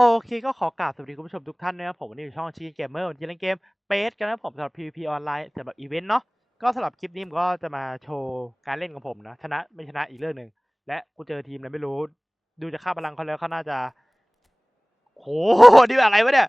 โอเคก็ขอกราบสวัสดีคุณผู้ชมทุกท่านนะครับผมวันนี้อยู่ช่องชีเกมเมอร์วันนี้เล่นเกมเปสกันนะผมสำหรับ PVP ออนไลน์สำหรับอีเวนต์เนาะก็สำหรับคลิปนี้ผมก็จะมาโชว์การเล่นของผมนะชนะไม่ชนะอีกเรื่องหนึ่งและกูเจอทีมอะไรไม่รู้ ดูจากค่าพลังเขาแล้วเขาน่าจะโหนี่อะไรวะเนี่ย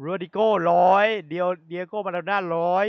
โรดิโก้ร้อยเดียวเดียโก้มาราโดน่าร้อย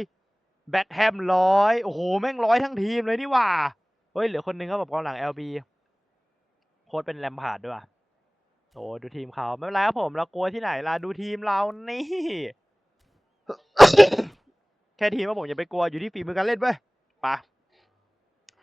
แบทแฮมร้อยโอ้โหแม่งร้อยทั้งทีมเลยนี่ว่าเฮ้ยเหลือคนหนึงครับผมกองหลัง LB โค้ดเป็นแลมพาร์ดด้วยว่ะ โอ้ดูทีมเขาไม่เป็นไรครับผมเรากลัวที่ไหนล่ะดูทีมเรานี่ แค่ทีมว่าผมอย่าไปกลัวอยู่ที่ฝีมือการเล่นเว้ยไปะ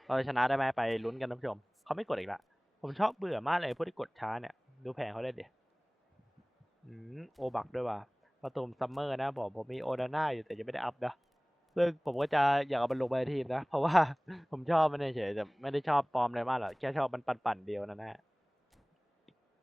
เราจะชนะได้ไหมไปลุ้นกันท่านผู้ชมเขาไม่กดอีกละผมชอบเบื่อมากเลยพวกที่กดช้าเนี่ย ดูแผงเขาเล่นดิอืมโอบักด้วยว่ะประตูซัมเมอร์นะผมผมมีโอดาน่าอยู่แต่ยังไม่ได้อัพนะซึ่งผมก็จะอยากเอามันลงไปทีมนะ เพราะว่าผมชอบมันเฉยแต่ไม่ได้ชอบปลอมอะไรมากหรอกแค่ชอบมันปั่นๆเดียวนะนะ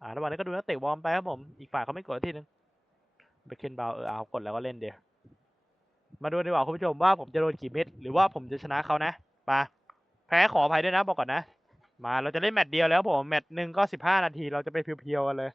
อ่าระหว่างนี้ก็ดูนักเตะวอร์มไปครับผม อีกฝ่ายเขาไม่กดทีนึงเบคเคนบาวเออเอากดแล้วก็เล่นเดียวมาดูดีกว่าคุณผู้ชมว่าผมจะโดนกี่เม็ดหรือว่าผมจะชนะเขานะมาแพ้ขออภัยด้วยนะบอกก่อนนะ มาเราจะเล่นแมตช์เดียวแล้วผมแมตช์หนึ่งก็สิบห้านาทีเราจะไปเพียวๆกันเลย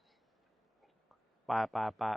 ปาปาปา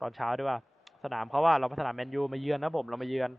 ตอนเช้าด้วยว่า สนามเขาว่าเราไปสนามแมนยูมาเยือนนะผมเรามาเยือน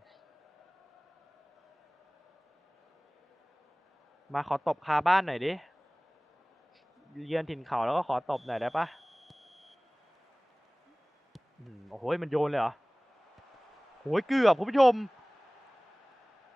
มาขอตบคาบ้านหน่อยดิ เยือนถิ่นเขาแล้วก็ขอตบหน่อยได้ปะอืมโอ้โหมันโยนเลยเหรอโหยเกือบคุณผู้ชม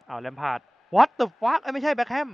อ้าวแลมพาร์ด what the fuck เอ้ยไม่ใช่แบ็คแฮม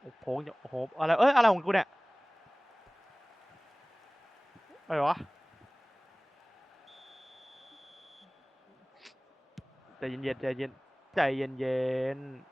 โอ้โหโอ้โหอะไรเอ้ยอะไรของกูเนี่ยอะไรวะใจเย็นๆใจเย็นใจเย็นๆ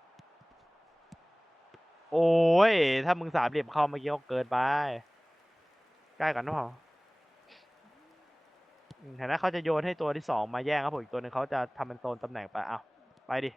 โอ้ย ถ้ามึงสามเหลี่ยมเข้าเมื่อกี้ก็เกินไป ใกล้กันหรือเปล่าเห็นไหมเขาจะโยนให้ตัวที่สองมาแย่งครับผมอีกตัวหนึ่งเขาจะทำเป็นโซนตำแหน่งไปอ้าวไปดิ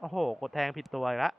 โอ้โห กดแทงผิดตัวอีกแล้ว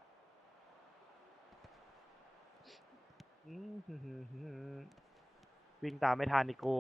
วิ่งตามไม่ทันอีกกู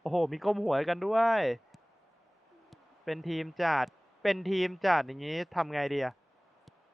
โอ้โห มีก้มหัวกันด้วย เป็นทีมจัด เป็นทีมจัดอย่างนี้ทำไงดีอะ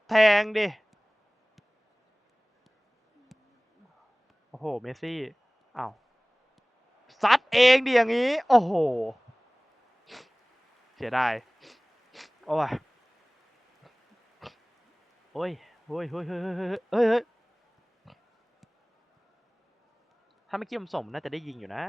แทงดิ โอ้โห เมสซี่อ้าวซัดเองดิอย่างนี้ โอ้โห เสียดาย โอ้ย โอ้ยโอ้ยเฮ้ยเฮ้ยเฮ้ยเฮ้ยเฮ้ยเฮ้ยถ้าไม่กี้ผมส่งน่าจะได้ยิงอยู่นะ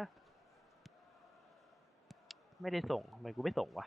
ไม่ได้ส่งทำไมกูไม่ส่งวะ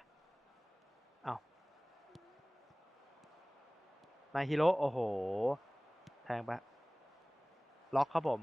เอานายฮิโร่โอ้โห แทงไปล็อกครับผม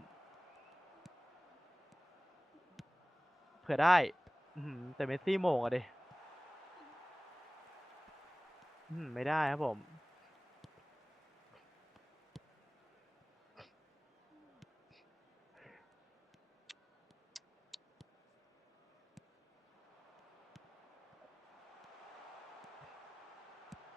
เผื่อได้ แต่เมสซี่โมงอะดิไม่ได้ครับผม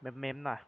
เมมเมมหน่อย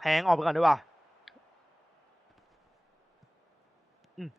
แทงออกไปก่อนดีกว่าอืม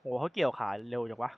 โหเขาเกี่ยวขาเร็วจังวะ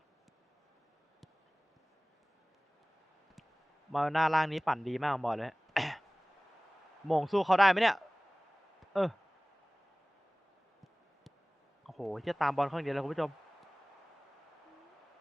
มาหน้าล่างนี้ปั่นดีมากบอลเลยโมงสู้เขาได้ไหมเนี่ย เออ โอ้โหจะตามบอลข้างเดียวเลยคุณผู้ชม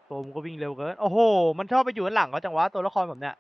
ตัวมันก็วิ่งเร็วเกิน โอ้โห มันชอบไปอยู่ข้างหลังเขาจังวะตัวละครผมเนี่ย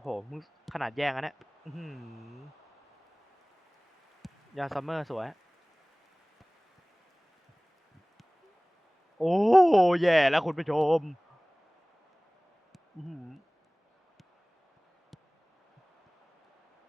อ้โหมึงขนาดแย่งอะเนี่ยยาซัมเมอร์สวย โอ้แย่แล้วคุณผู้ชม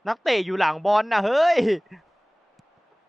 นักเตะอยู่หลังบอลนะเฮ้ย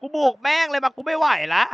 กูบุกแม่งเลยมากูไม่ไหวละ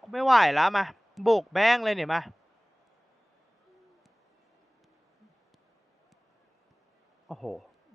กูไม่ไหวล้วมาบุกแม่งเลยเนี่ยมา โอ้โห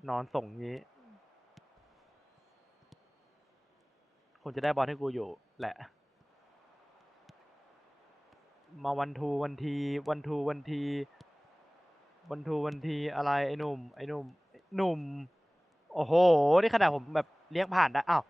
นอนส่งงี้ คงจะได้บอลให้กูอยู่แหละ มาวันทูวันที วันทูวันที วันทูวันทีอะไรไอ้หนุ่ม ไอ้หนุ่มหนุ่ม โอ้โห นี่ขนาดผมแบบเลี้ยงผ่านได้อ้าว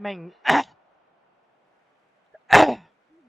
แม่ง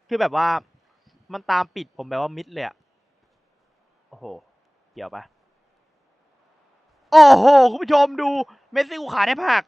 คือแบบว่า มันตามปิดผมแบบว่ามิดเลยอะโอ้โห เกี่ยวปะโอ้โห คุณผู้ชมดู เมสซี่กูขาได้ผัก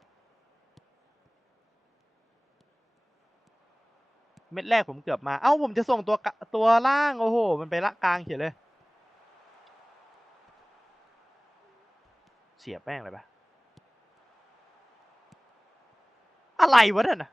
เม็ดแรกผมเกือบมา เอ้า ผมจะส่งตัวตัวล่าง โอ้โห มันไปละกลางเฉยเลย เสียแป้งเลยปะอะไรวะนั่นน่ะ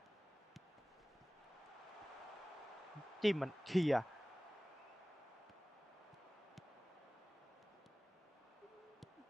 จิ้มมันเคลียร์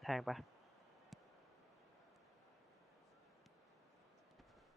แทงไป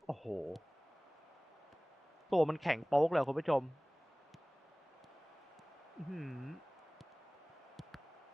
โอ้โห ตัวมันแข็งโป๊กเลยคุณผู้ชม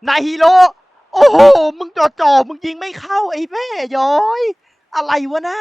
นายฮีโร่โอ้โห มึงจอดจอมึงยิงไม่เข้าไอ้แม่ย้อย อะไรวะน่า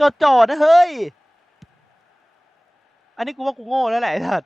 จอดจอนะเฮ้ย อันนี้กูว่ากูโง่แล้วแหละไอ้สัส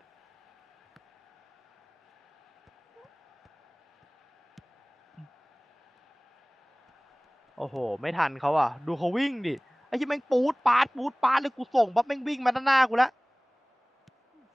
โอ้โห ไม่ทันเขาอะ ดูเขาวิ่งดิ ไอ้ที่แม่งปูดปาดปูดปาดเลยกูส่งปั๊บแม่งวิ่งมาด้านหน้ากูแล้ว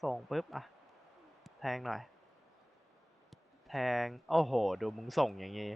ส่งปุ๊บอะ แทงหน่อย แทง โอ้โห ดูมึงส่งอย่างงี้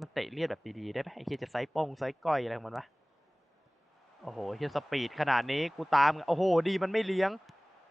มันเตะเลียดแบบดีๆได้ไหมไอ้เฮียจะไซส์ป้งไซส์ก้อยอะไรของมันวะ โอ้โหเฮียสปีดขนาดนี้กูตาม โอ้โห ดีมันไม่เลี้ยง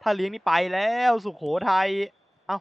ถ้าเลี้ยงนี่ไปแล้วสุโขทัย เอ้า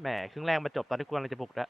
แหมครึ่งแรกมาจบตอนที่กูกำลังจะบุกแล้ว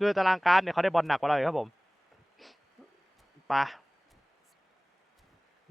ด้วยตารางการเนี่ยเขาได้บอลหนักกว่าเราอีกครับผมไปะ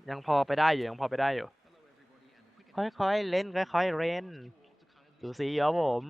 ยังพอไปได้อยู่ยังพอไปได้อยู่ ค่อยๆเล่นค่อยๆเล่นดูสีครับผม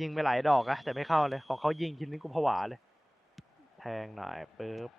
ยิงไปหลายดอกอะแต่ไม่เข้าเลย ของเขายิงทีนี้กูผวาเลย แทงหน่อยปึ๊บ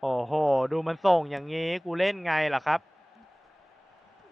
โอ้โห ดูมันส่งอย่างงี้ กูเล่นไงล่ะครับ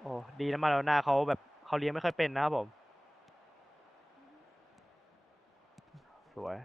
โอ้ดีนะมาแล้วหน้าเขาแบบเขาเลี้ยงไม่ค่อยเป็นนะครับผม สวย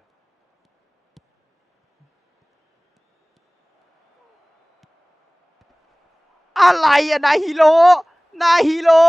อะไรอะนายฮีโร่นายฮีโร่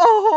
โอ้โห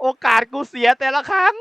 โอกาสกูเสียแต่ละครั้ง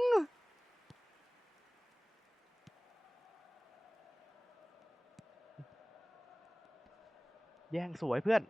แย่งสวยเพื่อน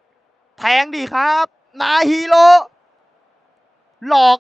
แทงดีครับ นายฮีโร่หลอก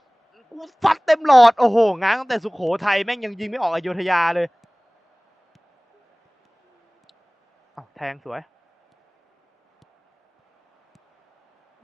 กูฟัดเต็มหลอด โอ้โห ง้างตั้งแต่สุขโขทัยแม่งยังยิงไม่ออกอโยธยาเลยอ้าแทงสวย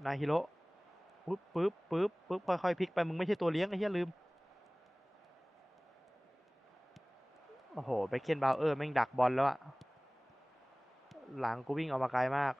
นายฮิโร่ปึ๊บปึ๊บปึ๊บปึ๊บค่อยๆพลิกไป มึงไม่ใช่ตัวเลี้ยงไอ้เหี้ยลืม โอ้โห ไปเคนบาวเออร์แม่งดักบอลแล้วอะหลังกูวิ่งออกมาไกลมาก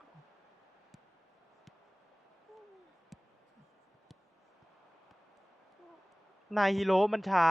นายฮีโร่มันช้า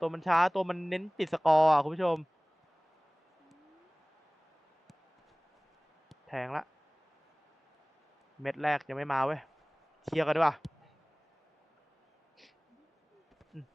ตัวมันช้าตัวมันเน้นปิดสกอร์อะคุณผู้ชม แทงละ เม็ดแรกยังไม่มาเว้ยเคลียร์กันดีกว่า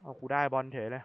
เอากูได้บอลเฉยเลย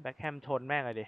แบ็คแฮมชนแม่งเลยดิ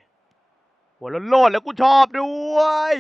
หัวโลดๆแล้วกูชอบด้วย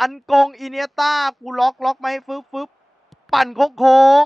อันกงอิเนียต้ากูล็อกล็อกไม่ฟึบฟึบปั่นโค้งโค้ง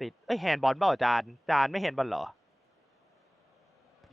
ติดเอ้ยแฮนบอลเปล่าจานจานไม่เห็นบอลเหรอ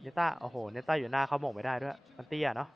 เนต้าโอ้โหเนต้าอยู่หน้าเขาหม่งไม่ได้ด้วย มันเตี้ยเนาะ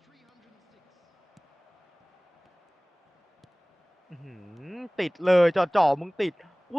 ติดเลยจ่อจ่อมึงติดกู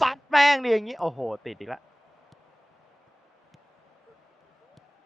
ซัดแม่งดิอย่างงี้โอ้โห ติดอีกแล้ว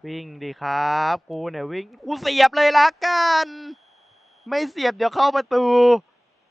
วิ่งดีครับ กูเนี่ยวิ่งกูเสียบเลยละกัน ไม่เสียบเดี๋ยวเข้าประตู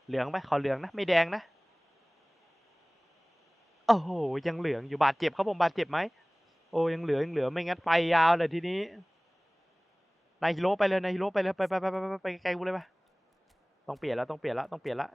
เหลืองไหมขอเหลืองนะ ไม่แดงนะ โอ้โห ยังเหลืองอยู่บาดเจ็บครับผมบาดเจ็บไหม โอ้ยังเหลือยังเหลือไม่งั้นไปยาวเลยทีนี้นายฮิโร่ไปเลยนายฮิโร่ไปเลยไปไปไปไปไปไกลกูเลยไปต้องเปลี่ยนแล้วต้องเปลี่ยนแล้วต้องเปลี่ยนล้ว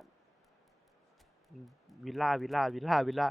อืมวิลล่าวิลล่าวิลล่าวิลล่า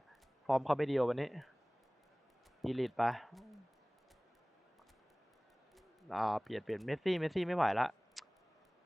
ฟอร์มเขาไม่ดีกว่าวันนี้ดีลิทไปอ่าเปลี่ยนเปลี่ยนเมสซี่เมสซี่ไม่ไหวละ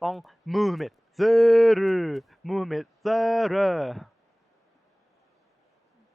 ต้องมูฮัมเหม็ดเซรูมูฮัมเหม็ดเซเร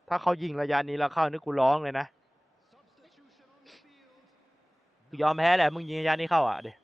ถ้าเขายิงระยะนี้แล้วเข้านี่กูร้องเลยนะกูยอมแพ้แหละมึงยิงระยะนี้เข้าอะเดี๋ย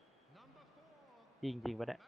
ยิงจริงปะเนี่ย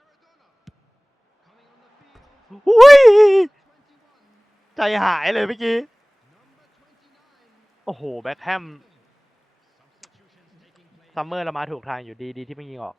อุ้ยใจหายเลยเมื่อกี้ โอ้โห แบ็คแฮมซัมเมอร์เรามาถูกทางอยู่ดีดีที่ไม่ยิงออก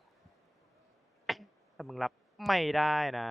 แต่มึงรับไม่ได้นะ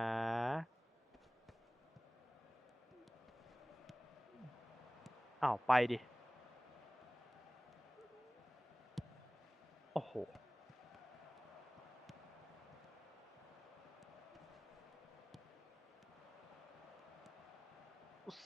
อ้าว ไปดิ โอ้โห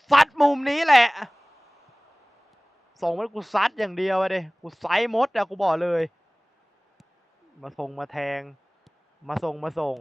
ซัดมุมนี้แหละ ส่งมากูซัดอย่างเดียวอะดิกูไซส์มดอะกูบอกเลย มาส่งมาแทง มาส่งมาส่ง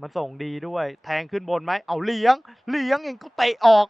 มาส่งดีด้วย แทงขึ้นบนไหม เอาเลี้ยง เลี้ยงเองก็เตะออก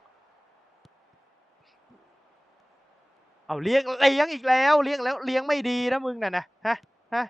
เอาเลี้ยงเลี้ยงอีกแล้ว เลี้ยงแล้วเลี้ยงไม่ดีนะมึงน่ะนะฮะฮะ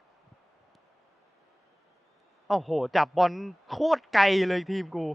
โอ้โห จับบอลโคตรไกลเลยทีมกู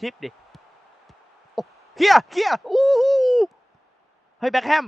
ชิปดิโอ้เคียเคียอู้หูเฮ้ยแบ็คแฮม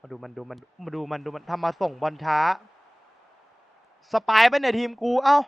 มาดูมันดูมันมาดูมันดูมันทำมาส่งบอลช้า สปายไปเนี่ยทีมกู เอ้า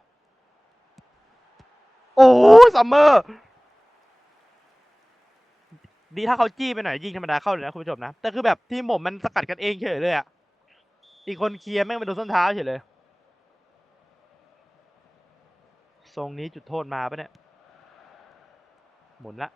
โอ้ซัมเมอร์ ดีถ้าเขาจี้ไปหน่อยยิงธรรมดาเข้าเลยนะคุณผู้ชมนะ แต่คือแบบทีมผมมันสกัดกันเองเฉยเลยอะ อีกคนเคลียร์แม่งไปโดนส้นเท้าเฉยเลย ทรงนี้จุดโทษมาปะเนี่ย หมุนละ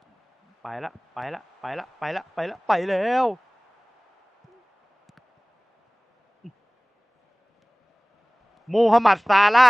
ไปละ ไปละ ไปละ ไปละ ไปละ ไปแล้ว มูฮัมหมัดซาลา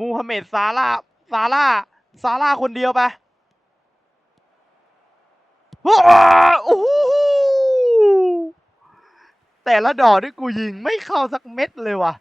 มูฮัมเหม็ดซาลาซาลาซาลาคนเดียวไปโอ้โหแต่ละดอกที่กูยิงไม่เข้าสักเม็ดเลยว่ะ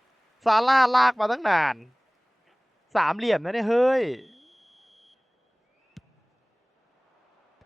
ซาลาลากมาตั้งนาน สามเหลี่ยมนะเนี่ยเฮ้ย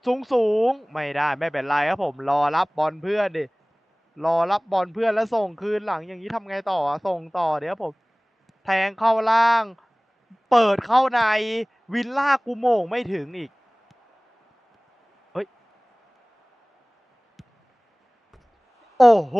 สูงสูงไม่ได้ไม่เป็นไรครับผมรอรับบอลเพื่อนดิรอรับบอลเพื่อนแล้วส่งคืนหลังอย่างนี้ทำไงต่ออะส่งต่อเดี๋ยวผม แทงเข้าล่าง เปิดเข้าในวินล่ากูโมงไม่ถึงอีก เฮ้ย โอ้โห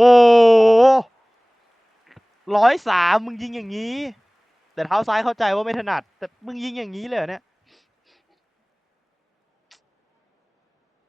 ร้อยสามมึงยิงอย่างนี้ แต่เท้าซ้ายเข้าใจว่าไม่ถนัด แต่มึงยิงอย่างนี้เลยเนี่ย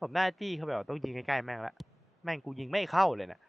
ผมหน้าจี้เขาแบบต้องยิงใกล้ๆแม่งละ แม่งกูยิงไม่เข้าเลยนะ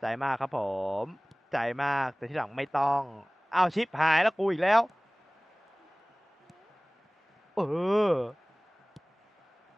ใจมากครับผม ใจมาก แต่ที่หลังไม่ต้องเอาชิปหายแล้วกูอีกแล้ว เออ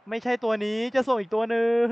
ไม่ใช่ตัวนี้จะส่งอีกตัวหนึ่ง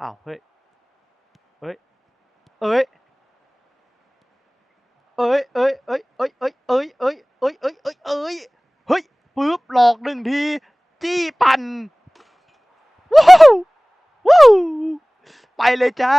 อ้าวเฮ้ยเฮ้ยเอ้ยเอ้ยเอ้ยเอ้ยเอ้ยเอ้ยเอ้ยเอ้ยเอ้ยเอ้ยเอ้ยเอ้ยเฮ้ยปึ๊บหลอกหนึ่งที จี้ปั่นว้าวว้าวไปเลยจ้า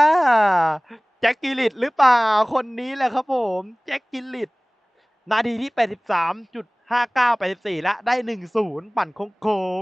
แจ็คกิลิตหรือเปล่าคนนี้แหละครับผม แจ็คกิลิตนาทีที่ 83.59 84ละได้ 1-0 ปั่นโค้ง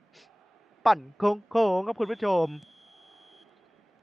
ๆปั่นโค้งๆครับคุณผู้ชม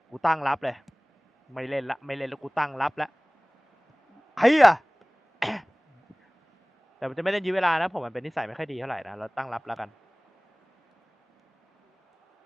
กูตั้งรับเลย ไม่เล่นละ ไม่เล่นแล้วกูตั้งรับแล้วเฮียแต่มันจะไม่เล่นยื้อเวลานะ ผมมันเป็นนิสัยไม่ค่อยดีเท่าไหร่นะ เราตั้งรับแล้วกัน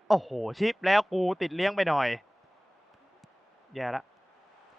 โอ้โห ชิปแล้วกูติดเลี้ยงไปหน่อย แย่ละ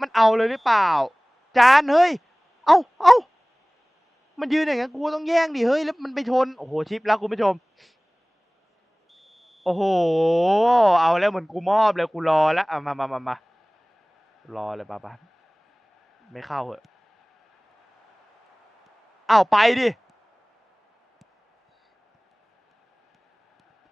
มันเอาเลยหรือเปล่า จานเฮ้ย เอาเอามันยืนอย่างนั้นกูต้องแย่งดิเฮ้ยแล้วมันไปชนโอ้โหชิปแล้วคุณผู้ชม โอ้โห เอาแล้วเหมือนกูมอบเลยกูรอแล้วอะมามามามารอเลยป้าป้าไม่เข้าเหอะอ้าวไปดิ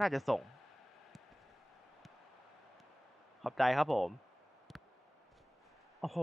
น่าจะส่ง ขอบใจครับผม โอ้โห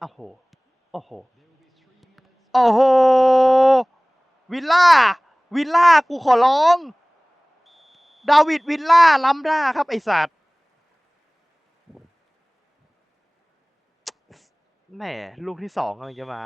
โอ้โห โอ้โห โอ้โห วิลล่า วิลล่า กูขอร้อง ดาวิดวิลล่าล้ำหน้าครับ ไอสัตว์ แหม ลูกที่สองกำลังจะมา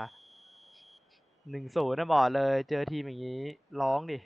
หนึ่งศูนย์นะบอกเลย เจอทีมอย่างนี้ ร้องดิ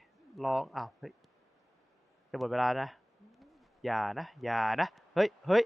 ร้องอ้าวจะหมดเวลานะ อย่านะ อย่านะ เฮ้ยเฮ้ย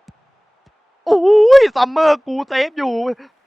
โอ้ยซัมเมอร์กูเซฟอยู่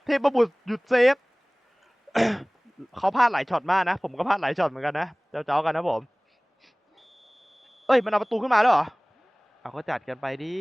เทพบุตรหยุดเซฟเขาพลาดหลายช็อตมากนะ ผมก็พลาดหลายช็อตเหมือนกันนะ เจ้าๆกันนะผม เอ้ย มันเอาประตูขึ้นมาแล้วเหรอ เอาก็จัดกันไปดิ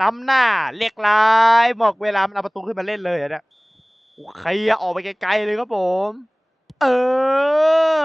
ล้ำหน้าเรียกร้ายบอกเวลามันเอาประตูขึ้นมาเล่นเลยอะเนี่ยใครอะออกไปไกลๆเลยครับผม เอ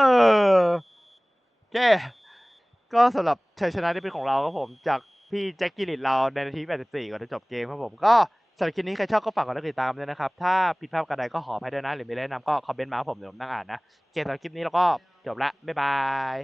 อโอเคก็สำหรับชัยชนะที่เป็นของเราครับผม จากพี่แจ็คกิลิตเราในนาที 84 ก่อนจะจบเกมครับผมก็สำหรับคลิปนี้ใครชอบก็ฝากกดไลค์ติดตามด้วยนะครับ ถ้าผิดพลาดการใดก็ขออภัยด้วยนะ หรือมีอะไรแนะนำก็คอมเมนต์มาผมเดี๋ยวผมนั่งอ่านนะโอเคสำหรับคลิปนี้เราก็จบละบ๊ายบาย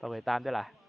ฝากกดติดตามด้วยล่ะ